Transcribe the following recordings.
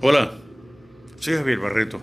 Hola, soy Javier Barreto.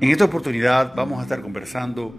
En esta oportunidad vamos a estar conversando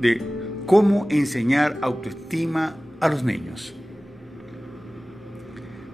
de cómo enseñar autoestima a los niños.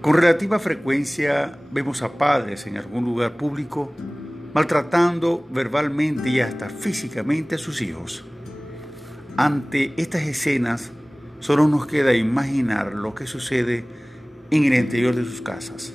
Con relativa frecuencia vemos a padres en algún lugar público maltratando verbalmente y hasta físicamente a sus hijos. Ante estas escenas, solo nos queda imaginar lo que sucede en el interior de sus casas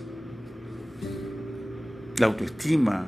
la autoestima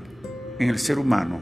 en el ser humano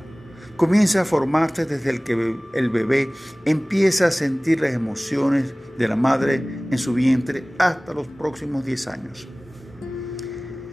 comienza a formarse desde el que el bebé empieza a sentir las emociones de la madre en su vientre hasta los próximos 10 años.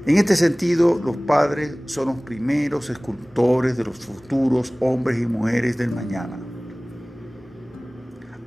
En este sentido, los padres son los primeros escultores de los futuros hombres y mujeres del mañana.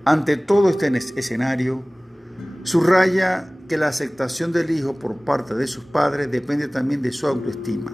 Ante todo este escenario, subraya que la aceptación del hijo por parte de sus padres depende también de su autoestima.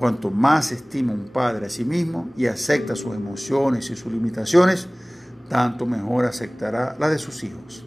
Cuanto más estima un padre a sí mismo y acepta sus emociones y sus limitaciones, tanto mejor aceptará la de sus hijos.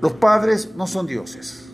Los padres no son dioses.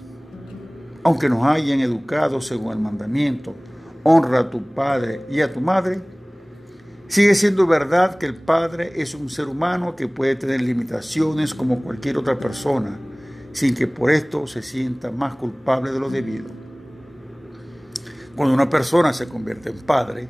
Aunque nos hayan educado según el mandamiento, honra a tu padre y a tu madre, sigue siendo verdad que el padre es un ser humano que puede tener limitaciones como cualquier otra persona, sin que por esto se sienta más culpable de lo debido. Cuando una persona se convierte en padre,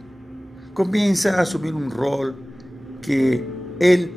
comienza a asumir un rol que él,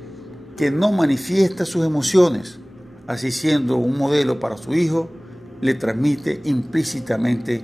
que no manifiesta sus emociones, así siendo un modelo para su hijo, le transmite implícitamente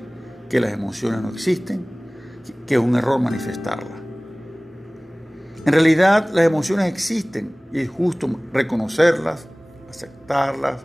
que las emociones no existen, que es un error manifestarlas. En realidad las emociones existen y es justo reconocerlas, aceptarlas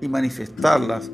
y manifestarlas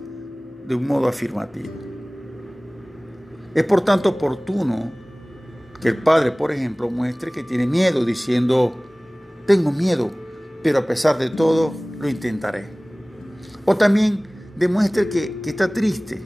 de un modo afirmativo. Es por tanto oportuno que el padre, por ejemplo, muestre que tiene miedo diciendo, tengo miedo, pero a pesar de todo lo intentaré. O también demuestre que, está triste,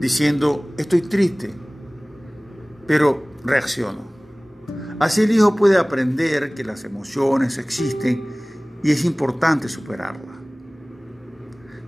diciendo, estoy triste, pero reacciono. Así el hijo puede aprender que las emociones existen y es importante superarlas.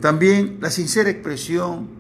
También la sincera expresión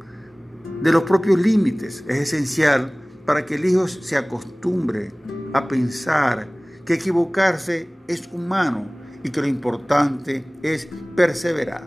de los propios límites es esencial para que el hijo se acostumbre a pensar que equivocarse es humano y que lo importante es perseverar.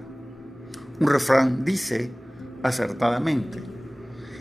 Un refrán dice acertadamente,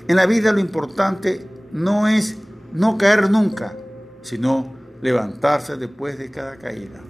en la vida lo importante no es no caer nunca, sino levantarse después de cada caída.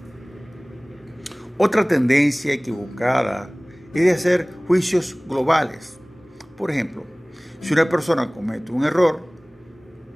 Otra tendencia equivocada es de hacer juicios globales. Por ejemplo, si una persona comete un error,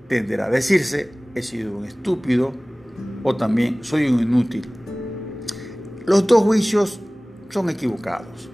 tenderá a decirse, he sido un estúpido o también soy un inútil. Los dos juicios son equivocados.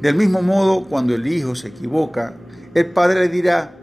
Del mismo modo, cuando el hijo se equivoca, el padre le dirá,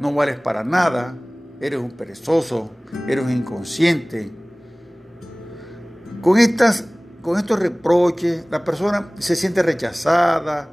no vales para nada, eres un perezoso, eres un inconsciente. Con, estas, con estos reproches, la persona se siente rechazada,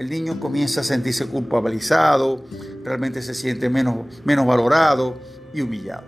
el niño comienza a sentirse culpabilizado, realmente se siente menos, menos valorado y humillado.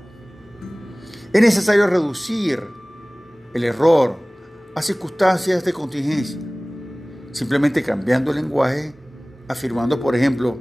Es necesario reducir el error a circunstancias de contingencia, simplemente cambiando el lenguaje, afirmando, por ejemplo,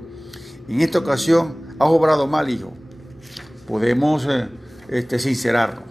en esta ocasión has obrado mal, hijo. Podemos eh, este, sincerarnos.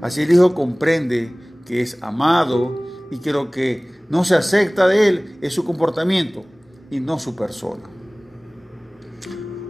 Así el hijo comprende que es amado y que lo que no se acepta de él es su comportamiento y no su persona.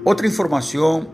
Otra información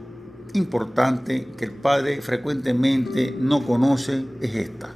importante que el padre frecuentemente no conoce es esta.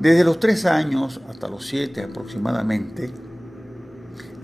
Desde los tres años hasta los siete aproximadamente,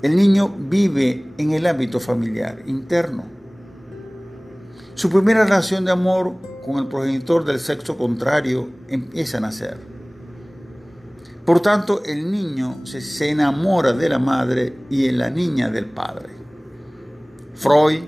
el niño vive en el ámbito familiar interno. Su primera relación de amor con el progenitor del sexo contrario empieza a nacer. Por tanto, el niño se, enamora de la madre y en la niña del padre. Freud,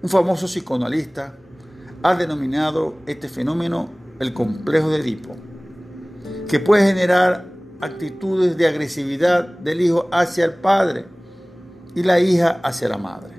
un famoso psicoanalista, ha denominado este fenómeno el complejo de Edipo, que puede generar actitudes de agresividad del hijo hacia el padre y la hija hacia la madre.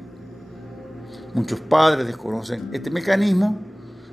Muchos padres desconocen este mecanismo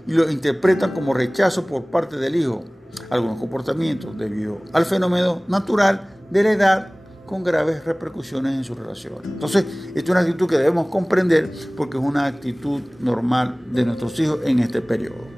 y lo interpretan como rechazo por parte del hijo algunos comportamientos debido al fenómeno natural de la edad con graves repercusiones en su relación. Entonces, esta es una actitud que debemos comprender porque es una actitud normal de nuestros hijos en este periodo.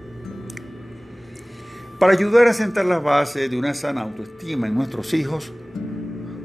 Para ayudar a sentar las bases de una sana autoestima en nuestros hijos,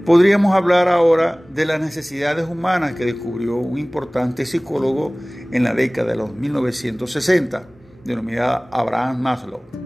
podríamos hablar ahora de las necesidades humanas que descubrió un importante psicólogo en la década de los 1960, denominada Abraham Maslow.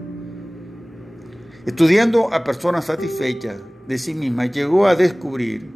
Estudiando a personas satisfechas de sí mismas, llegó a descubrir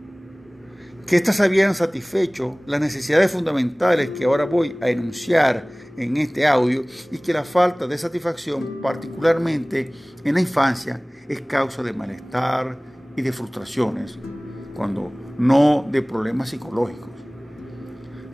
que éstas habían satisfecho las necesidades fundamentales que ahora voy a enunciar en este audio y que la falta de satisfacción, particularmente en la infancia, es causa de malestar y de frustraciones, cuando no de problemas psicológicos.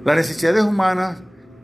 Las necesidades humanas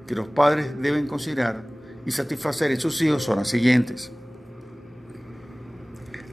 que los padres deben considerar y satisfacer en sus hijos son las siguientes.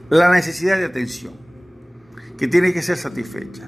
La necesidad de atención, que tiene que ser satisfecha.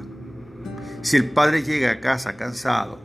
Si el padre llega a casa cansado,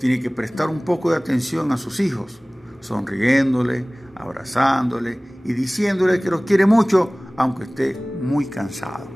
tiene que prestar un poco de atención a sus hijos, sonriéndole, abrazándole y diciéndole que los quiere mucho, aunque esté muy cansado.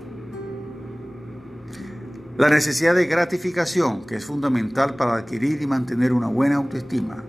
La necesidad de gratificación, que es fundamental para adquirir y mantener una buena autoestima.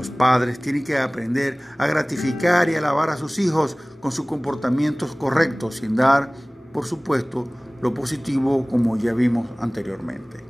Los padres tienen que aprender a gratificar y alabar a sus hijos con sus comportamientos correctos, sin dar, por supuesto, lo positivo como ya vimos anteriormente.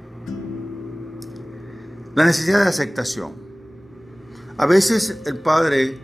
La necesidad de aceptación. A veces el padre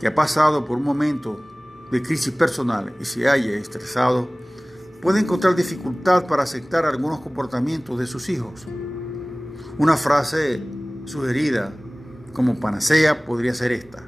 que ha pasado por un momento de crisis personal y se haya estresado, puede encontrar dificultad para aceptar algunos comportamientos de sus hijos. Una frase sugerida como panacea podría ser esta.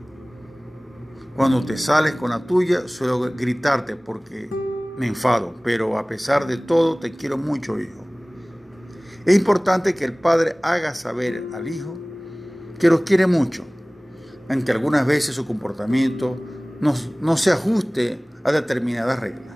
Cuando te sales con la tuya, suelo gritarte porque me enfado, pero a pesar de todo te quiero mucho, hijo. Es importante que el padre haga saber al hijo que los quiere mucho, aunque algunas veces su comportamiento no, no se ajuste a determinadas reglas.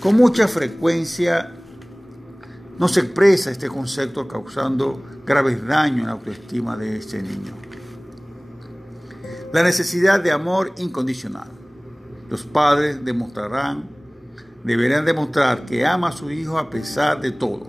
Con mucha frecuencia no se expresa este concepto causando graves daños en la autoestima de este niño. La necesidad de amor incondicional. Los padres demostrarán, deberán demostrar que ama a su hijo a pesar de todo,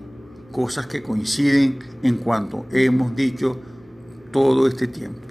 cosas que coinciden en cuanto hemos dicho todo este tiempo.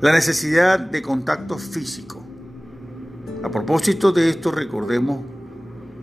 La necesidad de contacto físico. A propósito de esto, recordemos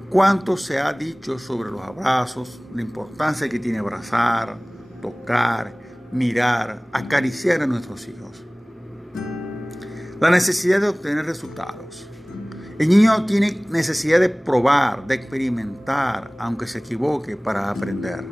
¿Cuánto se ha dicho sobre los abrazos, la importancia que tiene abrazar, tocar, mirar, acariciar a nuestros hijos? La necesidad de obtener resultados. El niño tiene necesidad de probar, de experimentar, aunque se equivoque, para aprender.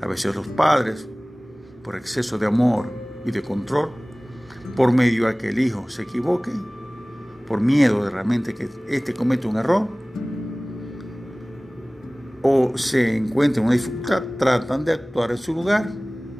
A veces los padres, por exceso de amor y de control, por medio a que el hijo se equivoque, por miedo de realmente que éste cometa un error, o se encuentran en una dificultad, tratan de actuar en su lugar,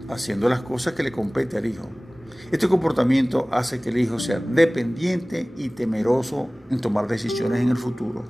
haciendo las cosas que le compete al hijo. Este comportamiento hace que el hijo sea dependiente y temeroso en tomar decisiones en el futuro.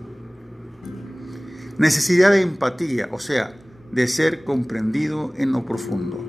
Necesidad de empatía, o sea, de ser comprendido en lo profundo.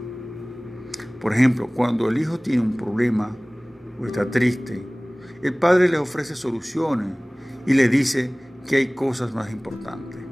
Por ejemplo, cuando el hijo tiene un problema o está triste, el padre le ofrece soluciones y le dice que hay cosas más importantes.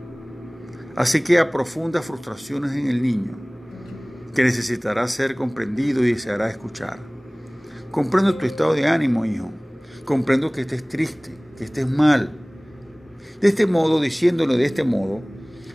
Así que a profundas frustraciones en el niño, que necesitará ser comprendido y deseará escuchar. Comprendo tu estado de ánimo, hijo. Comprendo que estés triste, que estés mal. De este modo, diciéndole de este modo,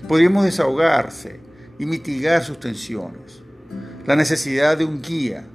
podríamos desahogarse y mitigar sus tensiones. La necesidad de un guía.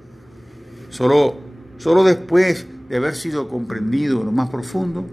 Solo, solo después de haber sido comprendido en lo más profundo,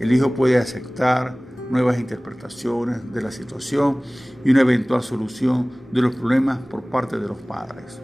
el hijo puede aceptar nuevas interpretaciones de la situación y una eventual solución de los problemas por parte de los padres.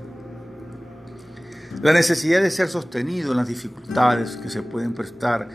La necesidad de ser sostenido en las dificultades que se pueden prestar,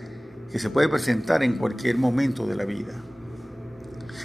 que se puede presentar en cualquier momento de la vida.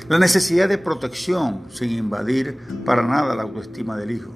La necesidad de protección sin invadir para nada la autoestima del hijo,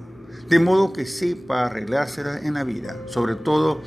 de modo que sepa arreglársela en la vida, sobre todo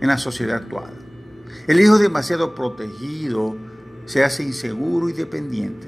en la sociedad actual. El hijo demasiado protegido se hace inseguro y dependiente.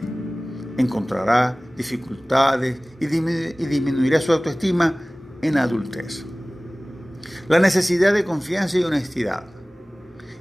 Encontrará dificultades y, disminuirá su autoestima en adultez. La necesidad de confianza y honestidad.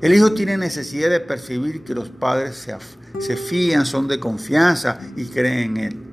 El hijo tiene necesidad de percibir que los padres se, se fían, son de confianza y creen en él.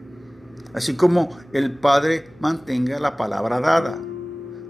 Así como el padre mantenga la palabra dada.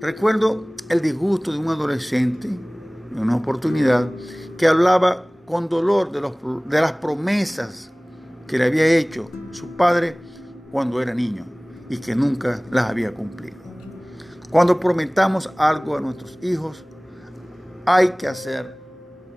Recuerdo el disgusto de un adolescente en una oportunidad que hablaba con dolor de, los, de las promesas que le había hecho su padre cuando era niño y que nunca las había cumplido. Cuando prometamos algo a nuestros hijos, hay que hacer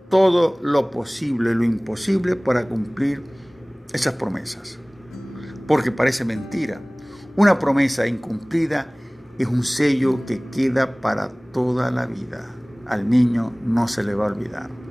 todo lo posible, lo imposible para cumplir esas promesas. Porque parece mentira. Una promesa incumplida es un sello que queda para toda la vida. Al niño no se le va a olvidar.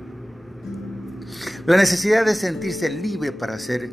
La necesidad de sentirse libre para ser,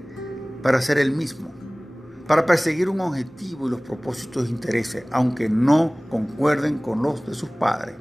para ser el mismo, para perseguir un objetivo y los propósitos de intereses, aunque no concuerden con los de sus padres.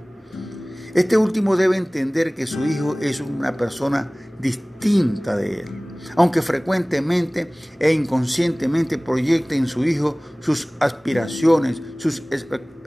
Este último debe entender que su hijo es una persona distinta de él, aunque frecuentemente e inconscientemente proyecte en su hijo sus aspiraciones, sus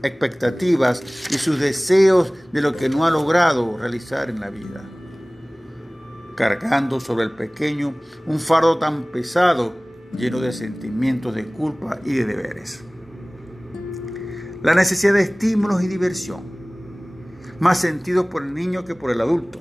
expectativas y sus deseos de lo que no ha logrado realizar en la vida cargando sobre el pequeño un fardo tan pesado lleno de sentimientos de culpa y de deberes. La necesidad de estímulos y diversión, más sentidos por el niño que por el adulto.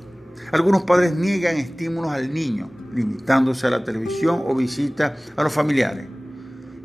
Algunos padres niegan estímulos al niño, limitándose a la televisión o visita a los familiares.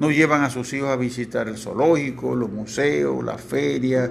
No llevan a sus hijos a visitar el zoológico, los museos, la feria,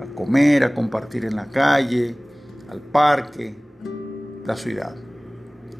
a comer, a compartir en la calle, al parque, la ciudad.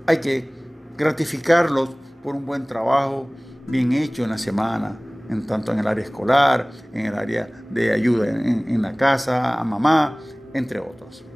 Hay que gratificarlos por un buen trabajo bien hecho en la semana, en tanto en el área escolar, en el área de ayuda en, la casa, a mamá, entre otros.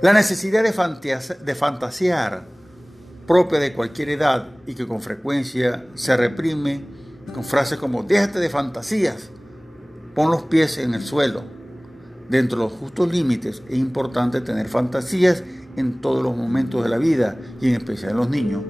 La necesidad de, de fantasear propia de cualquier edad y que con frecuencia se reprime con frases como déjate de fantasías, pon los pies en el suelo. Dentro de los justos límites es importante tener fantasías en todos los momentos de la vida y en especial en los niños,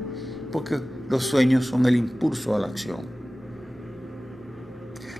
porque los sueños son el impulso a la acción.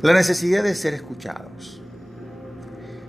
La necesidad de ser escuchados.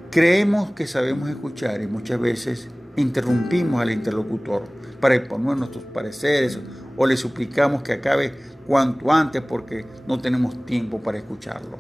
Creemos que sabemos escuchar y muchas veces interrumpimos al interlocutor para exponer nuestros pareceres o le suplicamos que acabe cuanto antes porque no tenemos tiempo para escucharlo.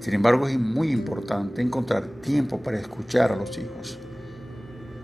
Sin embargo, es muy importante encontrar tiempo para escuchar a los hijos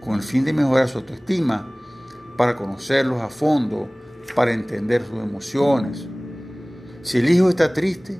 con el fin de mejorar su autoestima, para conocerlos a fondo, para entender sus emociones. Si el hijo está triste,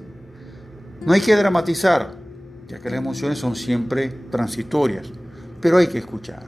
no hay que dramatizar, ya que las emociones son siempre transitorias, pero hay que escuchar.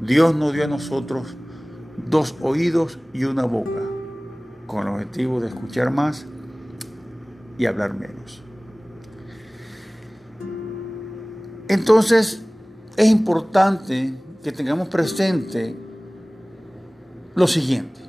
Dios nos dio a nosotros dos oídos y una boca, con el objetivo de escuchar más y hablar menos. Entonces, es importante que tengamos presente lo siguiente,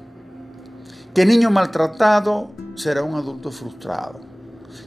que niño maltratado será un adulto frustrado,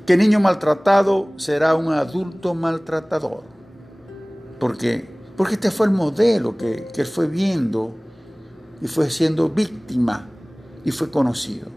que niño maltratado será un adulto maltratador, porque, porque este fue el modelo que, que él fue viendo y fue siendo víctima y fue conocido.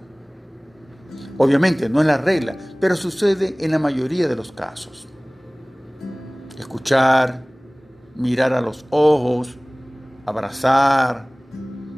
Obviamente no es la regla, pero sucede en la mayoría de los casos. Escuchar, mirar a los ojos, abrazar,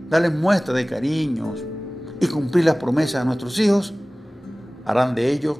darles muestra de cariños y cumplir las promesas a nuestros hijos, harán de ellos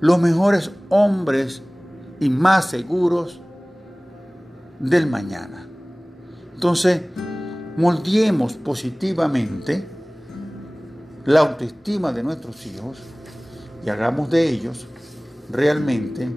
los mejores hombres y más seguros del mañana. Entonces, moldeemos positivamente la autoestima de nuestros hijos y hagamos de ellos realmente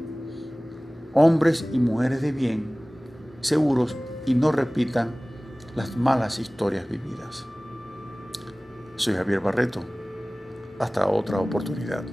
hombres y mujeres de bien, seguros y no repitan las malas historias vividas. Soy Javier Barreto. Hasta otra oportunidad.